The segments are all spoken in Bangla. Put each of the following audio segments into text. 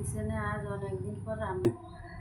কিচেনে আজ অনেকদিন পর রান্না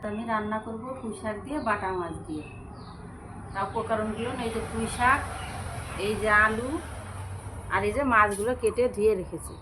আমি রান্না করব পুঁই শাক দিয়ে, বাটা মাছ দিয়ে। তা উপকরণগুলো এই যে পুঁই শাক, এই যে আলু, আর এই যে মাছগুলো কেটে ধুয়ে রেখেছি।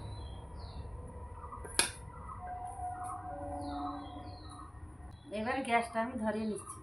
এবার গ্যাসটা আমি ধরিয়ে নিচ্ছি।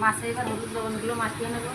মাছে এবার হলুদ লবণগুলো মাখিয়ে নেব।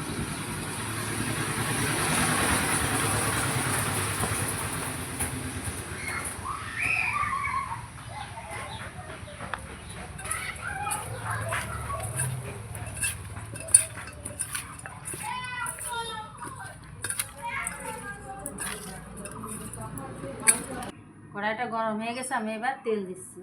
কড়াইটা গরম হয়ে গেছে, আমি এবার তেল দিচ্ছি।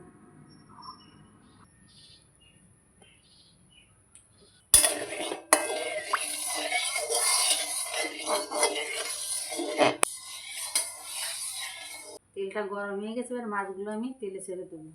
তেলটা গরম হয়ে গেছে, এবার মাছগুলো আমি তেলে ছেড়ে দেবো।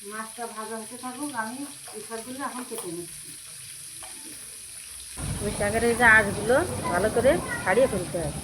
মাছটা ভাজা হতে থাকুক, আমি এই শাকগুলো এখন কেটে নিচ্ছি। ওই শাকের এই যে আঁশগুলো ভালো করে ছাড়িয়ে ফেলতে হয়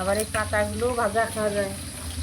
আবার এই কাঁচাগুলো ভাজা খাওয়া যায়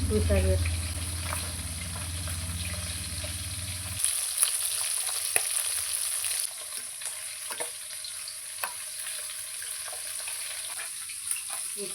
পুঁই শাকের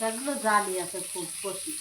এই জালি আছে খুব কষি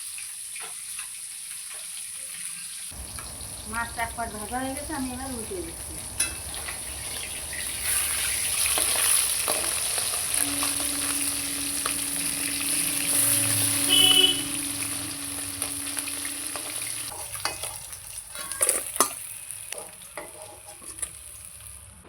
মাছটা একবার ভাজা হয়ে গেছে আমি এবার উঠিয়ে দিচ্ছি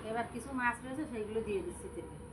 এবার কিছু মাছ রয়েছে সেইগুলো দিয়ে দিচ্ছি তেলে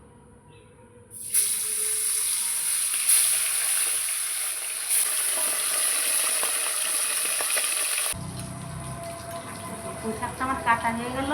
পুঁই আমার কাটা হয়ে গেল।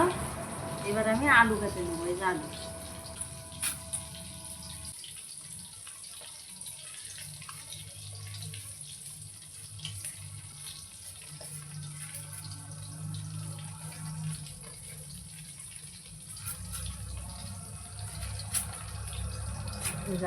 এবার আমি আলু কেটে নেব, এই যে আলু।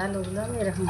আলুগুলো আমি এরকম।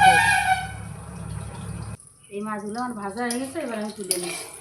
এই মাছগুলো আমার ভাজা হয়ে গেছে, এবার আমি তুলে নিচ্ছি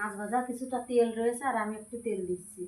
মাছ ভাজা, কিছুটা তেল রয়েছে আর আমি একটু তেল দিচ্ছি।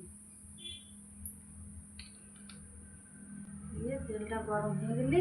দিয়ে তেলটা গরম হয়ে গেলে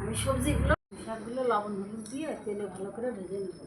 আমি সবজিগুলো সবগুলো লবণ হলুদ দিয়ে তেলে ভালো করে ভেজে নেব।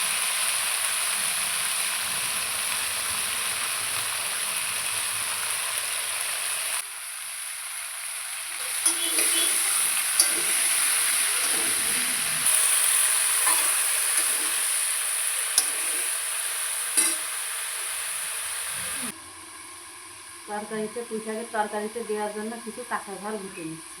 তরকারিতে পুঁই শাকের তরকারিতে দেওয়ার জন্য কিছু কাঁচা ঘর ঘুটে নিচ্ছি।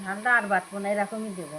ঝালটা আর বাটবো না, এরকমই দেবো।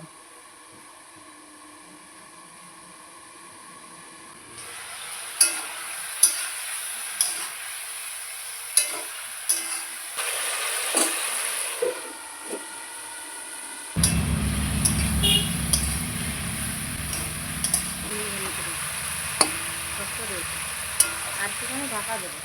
একটুখানি ঢাকা দেবো।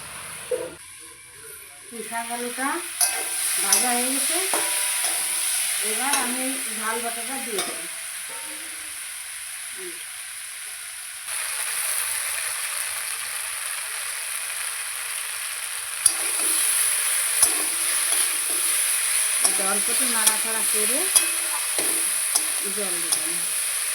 শাক আলুটা ভাজা হয়ে গেছে। এবার আমি ঝাল বাটাটা দিয়ে দেবো। এটা অল্প নাড়াচাড়া করে জল দেবেন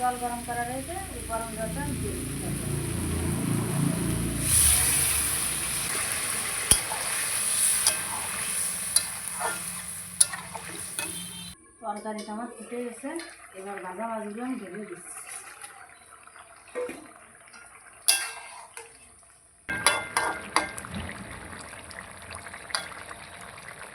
জল গরম করা রয়েছে, এই গরম জলটা তরকারিটা আমার ফুটে গেছে, এবার ভাজা মাছগুলো আমি ঢেলে দিচ্ছি।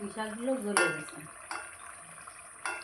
পুঁই শাকগুলো গলে গেছে।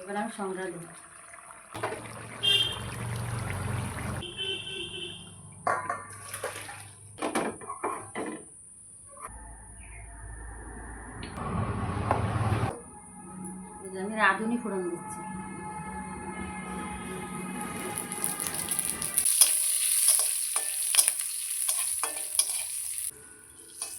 এবার আমি সংগ্রহ দেব আমি রাঁধুনি ফোড়ন দিচ্ছি।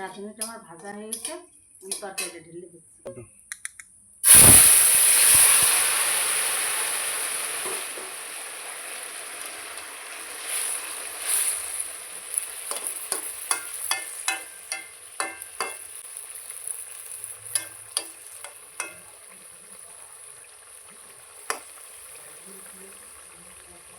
রাঁধুনিটা আমার ভাজা হয়ে গেছে আমি তরকারিটা ঢেলে দিচ্ছি।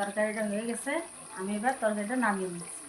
তরকারিটা হয়ে গেছে আমি এবার তরকারিটা নামিয়ে নিচ্ছি।